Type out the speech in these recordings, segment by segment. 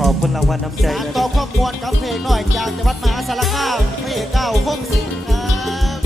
ขอบคุณรางวัลน้ำใจสารนะต่อข้อมวลกับเพลงหน่อยจากจังหวัดมหาสารคามพระเอกเก้าคมสิงครับ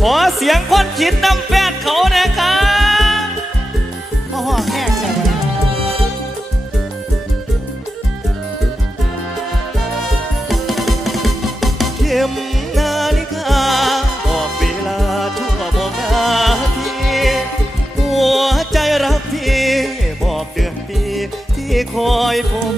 ขอเสียงคนคิดน้ำแฟนเขานะครับพ่อห้อแห้งใช่หมเข็มนาฬิกาบอกเวลาทั่วบอกนาทีหัวใจรักพี่บอกเดือนปีที่คอยพบ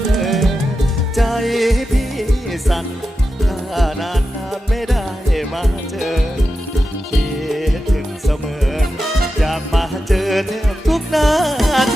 บทุกนา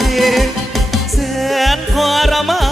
ทีแสนทรมา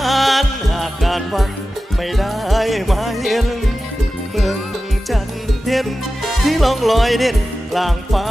นหากนานวันไม่ได้มาเห็นเมืองจันเทียนที่ลองลอยเด่นกลางฟ้า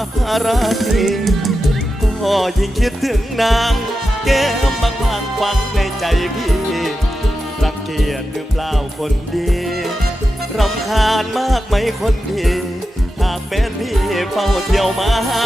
ราตรีก็ยิ่งคิดถึงนาง แก้มบางบางๆฝังในใจพี่รังเกียจหรือเปล่าคนดีรำคาญมากไหมคนดี หากแม่นพี่เฝ้าเที่ยวมาหา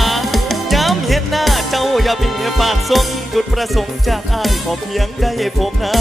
นหน้าเจ้าอย่าพี่ฝากส่งจุดประสงค์จากอ้ายขอเพียงได้ผมนะ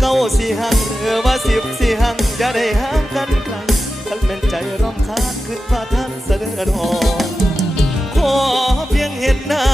เก้าสี่หังหรือว่าสิบสี่หังจะได้ห่างกันไกลท่านเป็นใจรำคาญขึ้นพาท่านเสด็จหอขอเพียงเห็นหน้า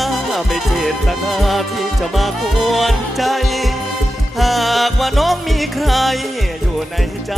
ไม่เจตนาที่จะมากวนใจ หากว่าน้องมีใครอยู่ในใจ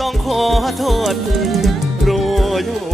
ต้องขอโทษที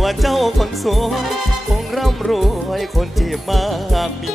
ว่าเจ้าคนสวยคงร่ำรวยคนจีบมากมี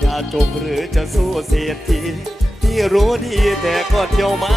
อย่าจบหรือจะสู้เสียทีที่รู้ดีแต่ก็เที่ยวมา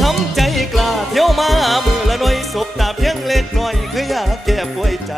ทำใจกล้าเที่ยวมามือละหน่อยศบตาเพียงเล็กหน่อย คืออยากแก้ป่วยใจ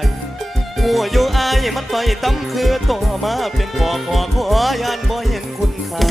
หัวอยู่อายมันต่อยตั้มคือตัวมาเป็นปอขอขอยานบ่เห็นคุณค่า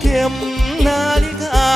เข็มนาฬิกา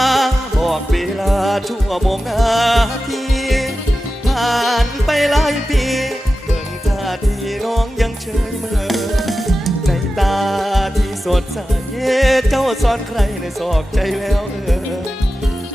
บอกเวลาชั่วโมงนาที หลายปีเบิ่งท่าที่น้องยังเฉยเมื่อ ในตาที่สดใสเจ้าซ่อนใครในศอกใจแล้วเออ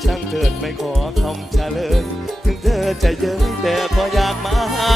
ช่างเถิดไม่ขอคำเฉลย ถึงเธอจะเย้ยแต่ก็อยากมาหา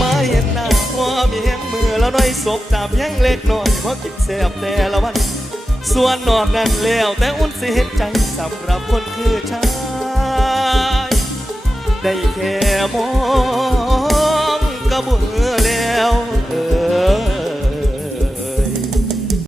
มาเห็นหน้าพอมีแห้งมือแล้วน้อยศพตามยังเล็กน้อยเพราะกินแสบแต่ละวัน ส่วนนอกนั้นแล้วแต่อุ่นสิเห็นใจสำหรับคนคือชาย ได้แค่มอง